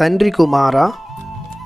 తండ్రి కుమార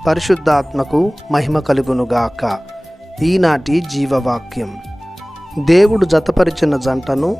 పరిశుద్ధాత్మకు మహిమ కలుగునుగాక. ఈనాటి జీవవాక్యం. దేవుడు జతపరిచిన జంటను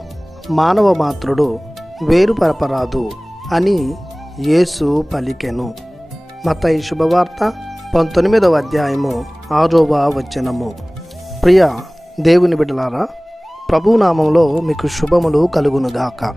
మానవ మాత్రుడు వేరుపరపరాదు అని యేసు పలికెను. మతయి శుభవార్త పంతొమ్మిదవ అధ్యాయము ఆరోవ వచనము. ప్రియ దేవుని బిడ్డలారా ప్రభునామంలో మీకు శుభములు కలుగునుగాక.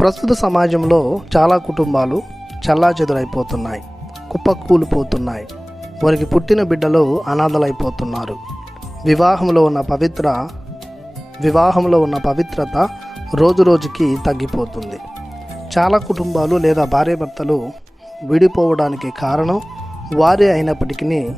ప్రస్తుత సమాజంలో చాలా కుటుంబాలు చల్లాచెదురైపోతున్నాయి. కుప్పకూలిపోతున్నాయి. వారికి పుట్టిన బిడ్డలు అనాథలైపోతున్నారు. వివాహంలో ఉన్న పవిత్ర వివాహంలో ఉన్న పవిత్రత రోజు రోజుకి తగ్గిపోతుంది. చాలా కుటుంబాలు లేదా భార్యాభర్తలు విడిపోవడానికి కారణం వారే అయినప్పటికీ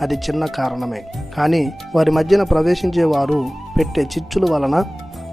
అది చిన్న కారణమే. కానీ వారి మధ్యన ప్రవేశించేవారు పెట్టే చిచ్చుల వలన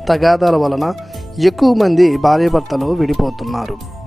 తగాదాల వలన ఎక్కువ మంది భార్యాభర్తలు విడిపోతున్నారు.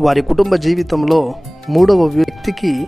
వారి కుటుంబ జీవితంలో మూడవ వ్యక్తికి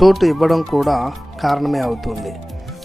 చోటు ఇవ్వడం కూడా కారణమే అవుతుంది.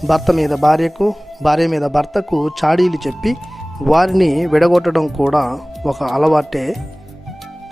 భర్త మీద భార్యకు భార్య మీద భర్తకు చాడీలు చెప్పి వారిని విడగొట్టడం కూడా ఒక అలవాటే.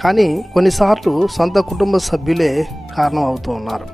కానీ కొన్నిసార్లు సొంత కుటుంబ సభ్యులే కారణం అవుతూ ఉన్నారు.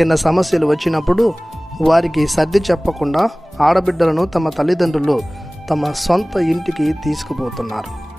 చిన్న సమస్యలు వచ్చినప్పుడు వారికి సర్ది చెప్పకుండా ఆడబిడ్డలను తమ తల్లిదండ్రులు తమ సొంత ఇంటికి తీసుకుపోతున్నారు.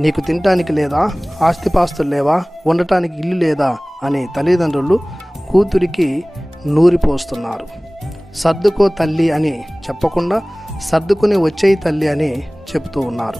నీకు తినటానికి లేదా? ఆస్తిపాస్తులు లేవా? ఉండటానికి ఇల్లు లేదా? అని తల్లిదండ్రులు కూతురికి నూరిపోస్తున్నారు. సర్దుకో తల్లి అని చెప్పకుండా సర్దుకుని వచ్చేయి తల్లి అని చెబుతూ ఉన్నారు.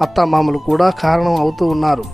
అత్తమామలు కూడా కారణం అవుతూ ఉన్నారు.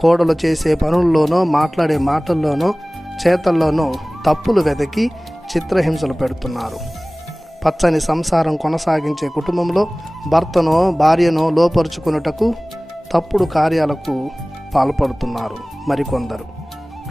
కోడలు చేసే పనుల్లోనో మాట్లాడే మాటల్లోనో చేతల్లోనో తప్పులు వెతకి చిత్రహింసలు పెడుతున్నారు. పచ్చని సంసారం కొనసాగించే కుటుంబంలో భర్తనో భార్యనో లోపరుచుకున్నటకు తప్పుడు కార్యాలకు పాల్పడుతున్నారు మరికొందరు.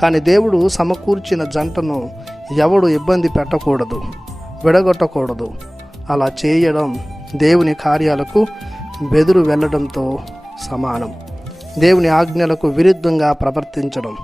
కానీ దేవుడు సమకూర్చిన జంటను ఎవడు ఇబ్బంది పెట్టకూడదు విడగొట్టకూడదు. అలా చేయడం దేవుని కార్యాలకు బెదురు వెళ్ళడంతో సమానం. దేవుని ఆజ్ఞలకు విరుద్ధంగా ప్రవర్తించడం.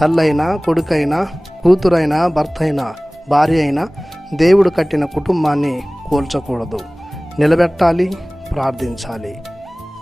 తల్లైనా కొడుకైనా కూతురైనా భర్త అయినా భార్య అయినా దేవుడు కట్టిన కుటుంబాన్ని కూల్చకూడదు. నిలబెట్టాలి ప్రార్థించాలి.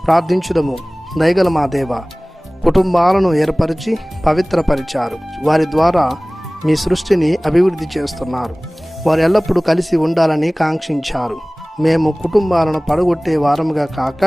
ప్రార్థించడము దయగల మా దేవ కుటుంబాలను ఏర్పరిచి పవిత్రపరిచారు. వారి ద్వారా మీ సృష్టిని అభివృద్ధి చేస్తున్నారు. వారు ఎల్లప్పుడూ కలిసి ఉండాలని కాంక్షించారు. మేము కుటుంబాలను పడగొట్టే వారముగా కాక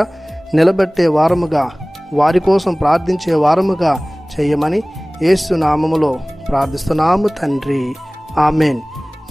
నిలబెట్టే వారముగా వారి కోసం ప్రార్థించే వారముగా చేయమని యేసు నామములో ప్రార్థిస్తున్నాము తండ్రి. ఆమెన్.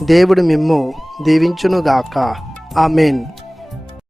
దేవుడు మిమ్ము దీవించునుగాక. ఆమెన్.